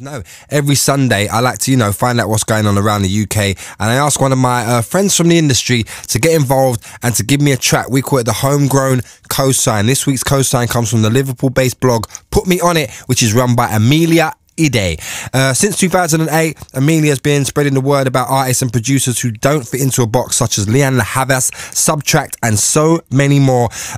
No, every Sunday I like to, you know, find out what's going on around the UK, and I ask one of my uh, friends from the industry to get involved and to give me a track. We call it the Homegrown Cosign. This week's cosign comes from the Liverpool-based blog Put Me On It, which is run by Amelia Ideh. Uh, since 2008, Amelia has been spreading the word about artists and producers who don't fit into a box, such as Lianne La Havas, SBTRKT, and so many more.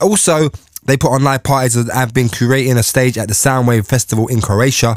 Also, they put on live parties and have been curating a stage at the Soundwave Festival in Croatia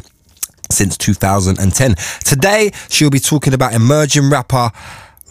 since 2010. Today, she'll be talking about emerging rapper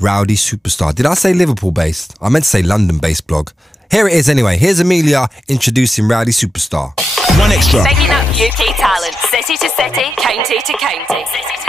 Rowdy Superstar. Did I say Liverpool based? I meant to say London based blog. Here it is anyway. Here's Amelia introducing Rowdy Superstar. 1Xtra. Begging up UK talent, city to city, county to county.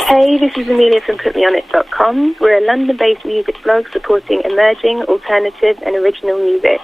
Hey, this is Amelia from PutMeOnIt.com. We're a London-based music blog supporting emerging, alternative and original music.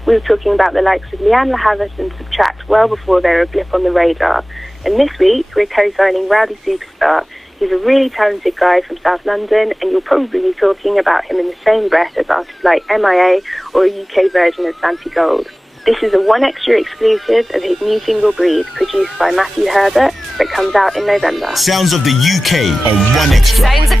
We were talking about the likes of Lianne La Havas and SBTRKT well before they were a blip on the radar. And this week, we're co-signing Rowdy Superstar. He's a really talented guy from South London, and you'll probably be talking about him in the same breath as artists like MIA or a UK version of Santigold. This is a 1Xtra exclusive of his new single Breathe, produced by Matthew Herbert, that comes out in November. Sounds of the UK on 1Xtra. Sounds of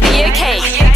the UK.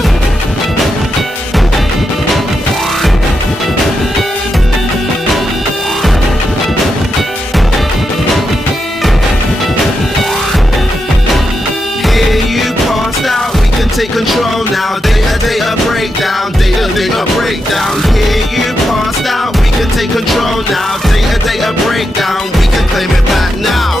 Control now. Data, data breakdown, data, data breakdown. Hear you passed out, we can take control now. Data, data breakdown, we can claim it back now.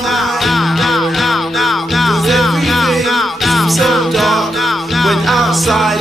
Outside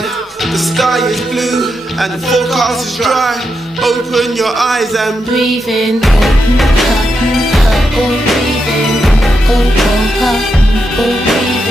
the sky is blue and the forecast is dry. Open your eyes and breathe in, open oh breathe in, oh oh up, oh breathe in,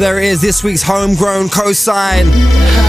there is, this week's homegrown cosign,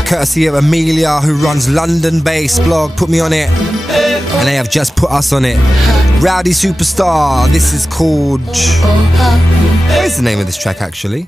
courtesy of Amelia, who runs London-based blog. Put me on it, and they have just put us on it. Rowdy Superstar. This is called. What is the name of this track actually?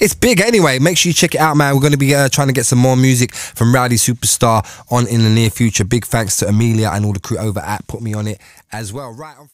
It's big anyway. Make sure you check it out, man. We're going to be uh, trying to get some more music from Rowdy Superstar on in the near future. Big thanks to Amelia and all the crew over at Put Me On It as well. Right on.